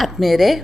ಆತ್ಮೀಯರೇ,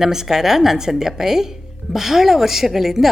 ನಮಸ್ಕಾರ, ನಾನು ಸಂಧ್ಯಾ ಪೈ. ಬಹಳ ವರ್ಷಗಳಿಂದ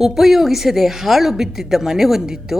ಉಪಯೋಗಿಸದೆ ಹಾಳು ಬಿದ್ದಿದ್ದ ಮನೆ ಹೊಂದಿತ್ತು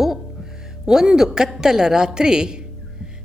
ಒಂದು ಕತ್ತಲ ರಾತ್ರಿ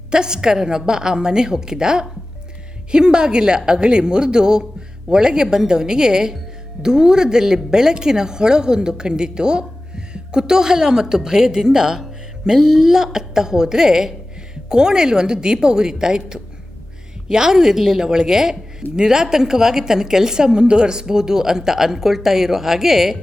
ತಸ್ಕರನೊಬ್ಬ ಆ ಮನೆ ಹೊಕ್ಕಿದ. ಹಿಂಬಾಗಿಲ ಅಗಳಿ ಮುರಿದು ಒಳಗೆ ಬಂದವನಿಗೆ ದೂರದಲ್ಲಿ ಬೆಳಕಿನ ಹೊಳಹೊಂದು ಕಂಡಿತು ಕುತೂಹಲ ಮತ್ತು ಭಯದಿಂದ ಮೆಲ್ಲ ಅತ್ತ ಹೋದರೆ ಕೋಣೆಯಲ್ಲಿ ಒಂದು ದೀಪ ಉರಿತಾ ಇತ್ತು. ಯಾರೂ ಇರಲಿಲ್ಲ ಒಳಗೆ. ನಿರಾತಂಕವಾಗಿ ತನ್ನ ಕೆಲಸ ಮುಂದುವರಿಸ್ಬೋದು ಅಂತ ಅಂದ್ಕೊಳ್ತಾ ಇರೋ ಹಾಗೆ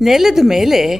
ನೆಲದ ಮೇಲೆ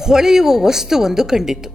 ಹೊಳೆಯುವ ವಸ್ತು ಒಂದು ಕಂಡಿತು.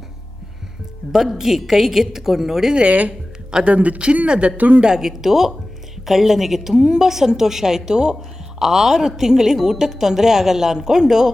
ಬಗ್ಗಿ ಕೈಗೆತ್ಕೊಂಡು ನೋಡಿದರೆ ಅದೊಂದು ಚಿನ್ನದ ತುಂಡಾಗಿತ್ತು. ಕಳ್ಳನಿಗೆ ತುಂಬ ಸಂತೋಷ ಆಯಿತು. ಆರು ತಿಂಗಳಿಗೆ ಊಟಕ್ಕೆ ತೊಂದರೆ ಆಗಲ್ಲ ಅಂದ್ಕೊಂಡು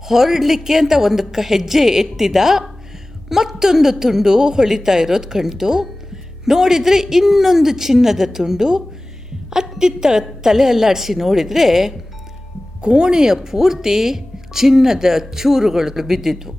ಹೊರಡಲಿಕ್ಕೆ ಅಂತ ಒಂದು ಹೆಜ್ಜೆ ಎತ್ತಿದ ಮತ್ತೊಂದು ತುಂಡು ಹೊಳಿತಾ ಇರೋದು ಕಣ್ತು ನೋಡಿದರೆ ಇನ್ನೊಂದು ಚಿನ್ನದ ತುಂಡು. ಅತ್ತಿತ್ತ ತಲೆ ಅಲ್ಲಾಡಿಸಿ ನೋಡಿದರೆ ಕೋಣೆಯ ಪೂರ್ತಿ ಚಿನ್ನದ ಚೂರುಗಳು ಬಿದ್ದಿದ್ವು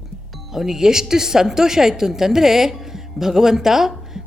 ಅವನಿಗೆ ಎಷ್ಟು ಸಂತೋಷ ಆಯಿತು ಅಂತಂದರೆ, ಭಗವಂತ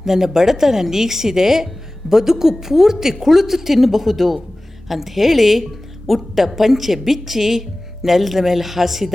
ನನ್ನ ಬಡತನ ನೀಗಿಸಿದೆ, ಬದುಕು ಪೂರ್ತಿ ಕುಳಿತು ತಿನ್ನಬಹುದು ಅಂತ ಹೇಳಿ, ಉಟ್ಟ ಪಂಚೆ ಬಿಚ್ಚಿ ನೆಲದ ಮೇಲೆ ಹಾಸಿದ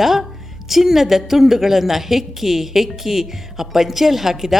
ಚಿನ್ನದ ತುಂಡುಗಳನ್ನು ಹೆಕ್ಕಿ ಹೆಕ್ಕಿ ಆ ಪಂಚೆಯಲ್ಲಿ ಹಾಕಿದ.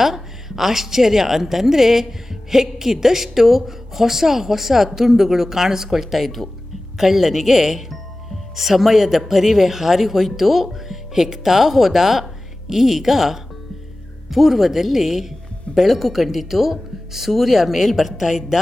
ಆಶ್ಚರ್ಯ ಅಂತಂದರೆ ಹೆಕ್ಕಿದಷ್ಟು ಹೊಸ ಹೊಸ ತುಂಡುಗಳು ಕಾಣಿಸ್ಕೊಳ್ತಾ ಇದ್ವು. ಕಳ್ಳನಿಗೆ ಸಮಯದ ಪರಿವೆ ಹಾರಿ ಹೋಯಿತು. ಹೆಕ್ತಾ ಹೋದ. ಈಗ ಪೂರ್ವದಲ್ಲಿ ಬೆಳಕು ಕಂಡಿತು. ಸೂರ್ಯ ಮೇಲೆ ಬರ್ತಾ ಇದ್ದ.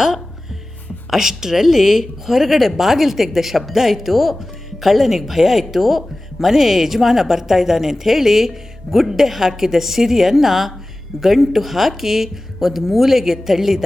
ಅಷ್ಟರಲ್ಲಿ ಹೊರಗಡೆ ಬಾಗಿಲು ತೆಗೆದ ಶಬ್ದ ಆಯಿತು. ಕಳ್ಳನಿಗೆ ಭಯ ಇತ್ತು ಮನೆ ಯಜಮಾನ ಬರ್ತಾ ಇದ್ದಾನೆ ಅಂತ ಹೇಳಿ ಗುಡ್ಡೆ ಹಾಕಿದ ಸಿರಿಯನ್ನು ಗಂಟು ಹಾಕಿ ಒಂದು ಮೂಲೆಗೆ ತಳ್ಳಿದ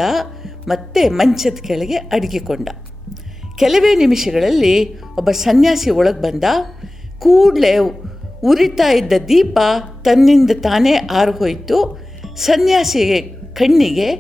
ಮತ್ತೆ ಮಂಚದ ಕೆಳಗೆ ಅಡಗಿಕೊಂಡ. ಕೆಲವೇ ನಿಮಿಷಗಳಲ್ಲಿ ಒಬ್ಬ ಸನ್ಯಾಸಿ ಒಳಗೆ ಬಂದ. ಕೂಡಲೇ ಉರಿತಾ ಇದ್ದ ದೀಪ ತನ್ನಿಂದ ತಾನೇ ಆರುಹೋಯಿತು ಸನ್ಯಾಸಿಗೆ ಕಣ್ಣಿಗೆ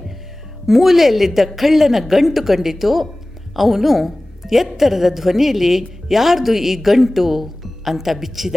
ಮೂಲೆಯಲ್ಲಿದ್ದ ಕಳ್ಳನ ಗಂಟು ಕಂಡಿತು. ಅವನು ಎತ್ತರದ ಧ್ವನಿಯಲ್ಲಿ ಯಾರ್ದು ಈ ಗಂಟು ಅಂತ ಬಿಚ್ಚಿದ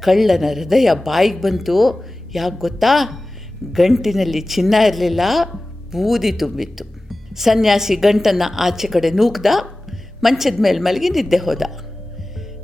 ಕಳ್ಳನ ಹೃದಯ ಬಾಯಿಗೆ ಬಂತು. ಯಾಕೆ ಗೊತ್ತಾ? ಗಂಟಿನಲ್ಲಿ ಚಿನ್ನ ಇರಲಿಲ್ಲ, ಬೂದಿ ತುಂಬಿತ್ತು. ಸನ್ಯಾಸಿ ಗಂಟನ್ನು ಆಚೆ ಕಡೆ ನೂಕ್ದ, ಮಂಚದ ಮೇಲೆ ಮಲಗಿ ನಿದ್ದೆ ಹೋದ.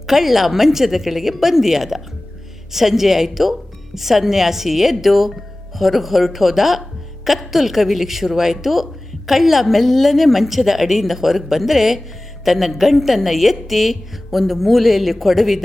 ಕಳ್ಳ ಮಂಚದ ಕೆಳಗೆ ಬಂದಿಯಾದ. ಸಂಜೆ ಆಯಿತು, ಸನ್ಯಾಸಿ ಎದ್ದು ಹೊರಗೆ ಹೊರಟು ಹೋದ. ಕತ್ತಲು ಕವಿಲಿಕ್ಕೆ ಶುರುವಾಯಿತು. ಕಳ್ಳ ಮೆಲ್ಲನೆ ಮಂಚದ ಅಡಿಯಿಂದ ಹೊರಗೆ ಬಂದರೆ ತನ್ನ ಗಂಟನ್ನು ಎತ್ತಿ ಒಂದು ಮೂಲೆಯಲ್ಲಿ ಕೊಡವಿದ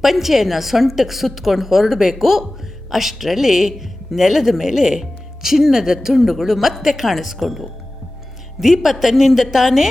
ಪಂಚೆಯನ್ನು ಸೊಂಟಕ್ಕೆ ಸುತ್ತಕೊಂಡು ಹೊರಡಬೇಕು. ಅಷ್ಟರಲ್ಲಿ ನೆಲದ ಮೇಲೆ ಚಿನ್ನದ ತುಂಡುಗಳು ಮತ್ತೆ ಕಾಣಿಸ್ಕೊಂಡವು ದೀಪ ತನ್ನಿಂದ ತಾನೇ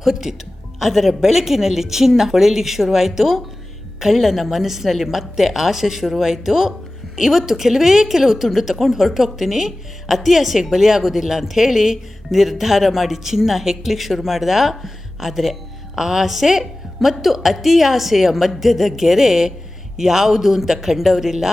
ಹೊತ್ತಿತು. ಅದರ ಬೆಳಕಿನಲ್ಲಿ ಚಿನ್ನ ಹೊಳಿಲಿಕ್ಕೆ ಶುರುವಾಯಿತು. ಕಳ್ಳನ ಮನಸ್ಸಿನಲ್ಲಿ ಮತ್ತೆ ಆಸೆ ಶುರುವಾಯಿತು. ಇವತ್ತು ಕೆಲವೇ ಕೆಲವು ತುಂಡು ತಗೊಂಡು ಹೊರಟು ಹೋಗ್ತೀನಿ ಅತಿ ಆಸೆಗೆ ಬಲಿಯಾಗೋದಿಲ್ಲ ಅಂಥೇಳಿ ನಿರ್ಧಾರ ಮಾಡಿ ಚಿನ್ನ ಹೆಕ್ಲಿಕ್ಕೆ ಶುರು ಮಾಡ್ದ. ಆದರೆ ಆಸೆ ಮತ್ತು ಅತಿ ಆಸೆಯ ಮಧ್ಯದ ಗೆರೆ ಯಾವುದು ಅಂತ ಕಂಡವರಿಲ್ಲ.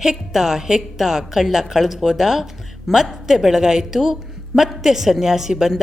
ಹೆಕ್ತಾ ಹೆಕ್ತಾ ಕಳ್ಳ ಕಳೆದು ಹೋದ. ಮತ್ತೆ ಬೆಳಗಾಯಿತು, ಮತ್ತೆ ಸನ್ಯಾಸಿ ಬಂದ,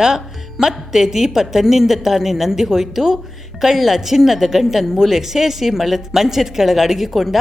ಮತ್ತೆ ದೀಪ ತನ್ನಿಂದ ತಾನೇ ನಂದಿ ಹೋಯಿತು. ಕಳ್ಳ ಚಿನ್ನದ ಗಂಟನ್ನು ಮೂಲೆಗೆ ಸೇರಿಸಿ ಮಳ ಮಂಚದ ಕೆಳಗೆ ಅಡಗಿಕೊಂಡ.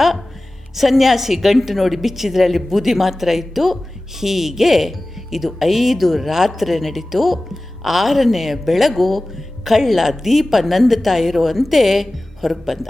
ಸನ್ಯಾಸಿ ಗಂಟು ನೋಡಿ ಬಿಚ್ಚಿದ್ರೆ ಅಲ್ಲಿ ಬೂದಿ ಮಾತ್ರ ಇತ್ತು. ಹೀಗೆ ಇದು ಐದು ರಾತ್ರಿ ನಡೀತು. ಆರನೆಯ ಬೆಳಗು ಕಳ್ಳ ದೀಪ ನಂದುತ್ತಾ ಇರುವಂತೆ ಹೊರಗೆ ಬಂದ.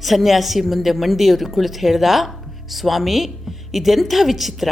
ಸನ್ಯಾಸಿ ಮುಂದೆ ಮಂಡಿಯವರು ಕುಳಿತು ಹೇಳ್ದ, ಸ್ವಾಮಿ, ಇದೆಂಥ ವಿಚಿತ್ರ.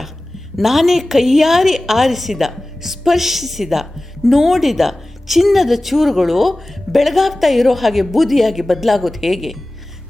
ನಾನೇ ಕೈಯಾರಿ ಆರಿಸಿದ, ಸ್ಪರ್ಶಿಸಿದ, ನೋಡಿದ ಚಿನ್ನದ ಚೂರುಗಳು ಬೆಳಗಾಗ್ತಾ ಇರೋ ಹಾಗೆ ಬೂದಿಯಾಗಿ ಬದಲಾಗೋದು ಹೇಗೆ?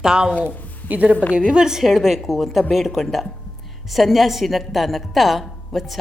ತಾವು ಇದರ ಬಗ್ಗೆ ವಿವರಿಸಿ ಹೇಳಬೇಕು ಅಂತ ಬೇಡ್ಕೊಂಡ. ಸನ್ಯಾಸಿ ನಗ್ತಾ ನಗ್ತಾ, ವತ್ಸ,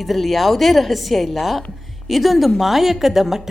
ಇದರಲ್ಲಿ ಯಾವುದೇ ರಹಸ್ಯ ಇಲ್ಲ. ಇದೊಂದು ಮಾಯಕದ ಮಠ.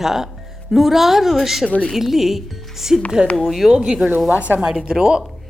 ನೂರಾರು ವರ್ಷಗಳು ಇಲ್ಲಿ ಸಿದ್ಧರು, ಯೋಗಿಗಳು ವಾಸ ಮಾಡಿದರು,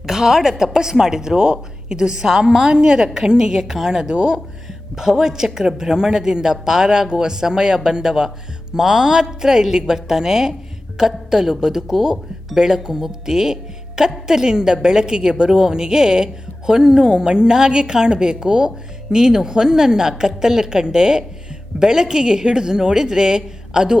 ಗಾಢ ತಪಸ್ ಮಾಡಿದರು. ಇದು ಸಾಮಾನ್ಯರ ಕಣ್ಣಿಗೆ ಕಾಣದು. ಭವಚಕ್ರ ಭ್ರಮಣದಿಂದ ಪಾರಾಗುವ ಸಮಯ ಬಂದವ ಮಾತ್ರ ಇಲ್ಲಿಗೆ ಬರ್ತಾನೆ. ಕತ್ತಲು ಬದುಕು, ಬೆಳಕು ಮುಕ್ತಿ. ಕತ್ತಲಿಂದ ಬೆಳಕಿಗೆ ಬರುವವನಿಗೆ ಹೊನ್ನು ಮಣ್ಣಾಗಿ ಕಾಣಬೇಕು. ನೀನು ಹೊನ್ನನ್ನು ಕತ್ತಲ ಕಂಡೆ. ಬೆಳಕಿಗೆ ಹಿಡಿದು ನೋಡಿದರೆ ಅದು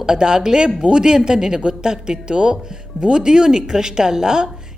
ಅದಾಗಲೇ ಬೂದಿ ಅಂತ ನಿನಗೆ ಗೊತ್ತಾಗ್ತಿತ್ತು. ಬೂದಿಯೂ ನಿಕೃಷ್ಟ ಅಲ್ಲ.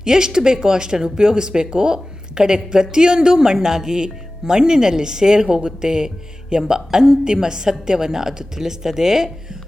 ಎಷ್ಟು ಬೇಕೋ ಅಷ್ಟನ್ನು ಉಪಯೋಗಿಸ್ಬೇಕು. ಕಡೆ ಪ್ರತಿಯೊಂದು ಮಣ್ಣಾಗಿ ಮಣ್ಣಿನಲ್ಲಿ ಸೇರಿ ಹೋಗುತ್ತೆ ಎಂಬ ಅಂತಿಮ ಸತ್ಯವನ್ನು ಅದು ತಿಳಿಸ್ತದೆ.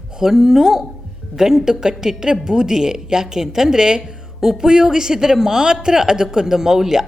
ಹೊನ್ನು ಗಂಟು ಕಟ್ಟಿಟ್ಟರೆ ಬೂದಿಯೇ. ಯಾಕೆ ಅಂತಂದರೆ ಉಪಯೋಗಿಸಿದರೆ ಮಾತ್ರ ಅದಕ್ಕೊಂದು ಮೌಲ್ಯ.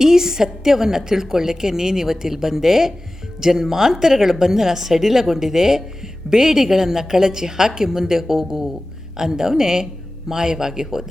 ಈ ಸತ್ಯವನ್ನು ತಿಳ್ಕೊಳ್ಳೋಕ್ಕೆ ನೀನಿವತ್ತಿಲ್ಲಿ ಬಂದೆ. ಜನ್ಮಾಂತರಗಳ ಬಂಧನ ಸಡಿಲಗೊಂಡಿದೆ, ಬೇಡಿಗಳನ್ನು ಕಳಚಿ ಹಾಕಿ ಮುಂದೆ ಹೋಗು ಅಂದವನೇ ಮಾಯವಾಗಿ ಹೋದ.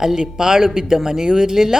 ಅಲ್ಲಿ ಪಾಳು ಬಿದ್ದ ಮನೆಯೂ ಇರಲಿಲ್ಲ,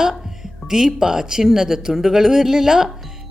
ದೀಪ ಚಿನ್ನದ ತುಂಡುಗಳೂ ಇರಲಿಲ್ಲ,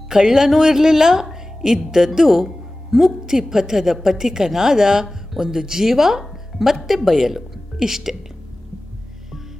ಕಳ್ಳನೂ ಇರಲಿಲ್ಲ, ಇದ್ದದ್ದು ಮುಕ್ತಿ ಪಥದ ಪಥಿಕನಾದ ಒಂದು ಜೀವ ಮತ್ತೆ ಬಯಲು ಇಷ್ಟೇ.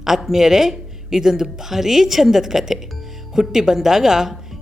ಆತ್ಮೀಯರೇ, ಇದೊಂದು ಭಾರೀ ಚಂದದ ಕತೆ. ಹುಟ್ಟಿ ಬಂದಾಗ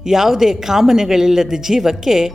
ಯಾವುದೇ ಕಾಮನೆಗಳಿಲ್ಲದ ಜೀವಕ್ಕೆ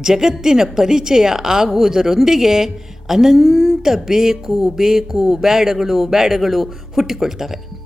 ಜಗತ್ತಿನ ಪರಿಚಯ ಆಗುವುದರೊಂದಿಗೆ ಅನಂತ ಬೇಕು ಬೇಕು ಬೇಡಗಳು ಬೇಡಗಳು ಹುಟ್ಟಿಕೊಳ್ತವೆ.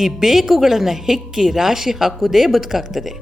ಈ ಬೇಕುಗಳನ್ನು ಹೆಕ್ಕಿ ರಾಶಿ ಹಾಕುವುದೇ ಬದುಕಾಗ್ತದೆ.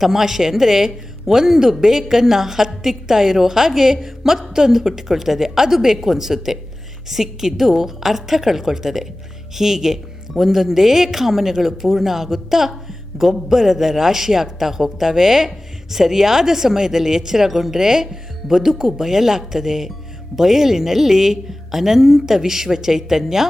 ತಮಾಷೆ ಅಂದರೆ ಒಂದು ಬೇಕನ್ನು ಹತ್ತಿಕ್ತಾ ಇರೋ ಹಾಗೆ ಮತ್ತೊಂದು ಹುಟ್ಟಿಕೊಳ್ತದೆ. ಅದು ಬೇಕು ಅನಿಸುತ್ತೆ. ಸಿಕ್ಕಿದ್ದು ಅರ್ಥ ಕಳ್ಕೊಳ್ತದೆ. ಹೀಗೆ ಒಂದೊಂದೇ ಕಾಮನೆಗಳು ಪೂರ್ಣ ಆಗುತ್ತಾ ಗೊಬ್ಬರದ ರಾಶಿಯಾಗ್ತಾ ಹೋಗ್ತವೆ. ಸರಿಯಾದ ಸಮಯದಲ್ಲಿ ಎಚ್ಚರಗೊಂಡ್ರೆ ಬದುಕು ಬಯಲಾಗ್ತದೆ. ಬಯಲಿನಲ್ಲಿ ಅನಂತ ವಿಶ್ವ ಚೈತನ್ಯ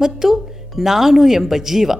ಮತ್ತು ನಾನು ಎಂಬ ಜೀವ.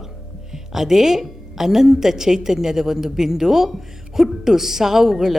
ಅದೇ ಅನಂತ ಚೈತನ್ಯದ ಒಂದು ಬಿಂದು. ಹುಟ್ಟು ಸಾವುಗಳ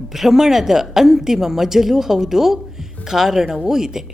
ಭ್ರಮಣದ ಅಂತಿಮ ಮಜಲೂ ಹೌದು, ಕಾರಣವೂ ಇದೆ.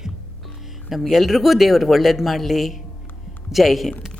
ನಮಗೆಲ್ರಿಗೂ ದೇವರು ಒಳ್ಳೇದು ಮಾಡಲಿ. ಜೈ ಹಿಂದ್.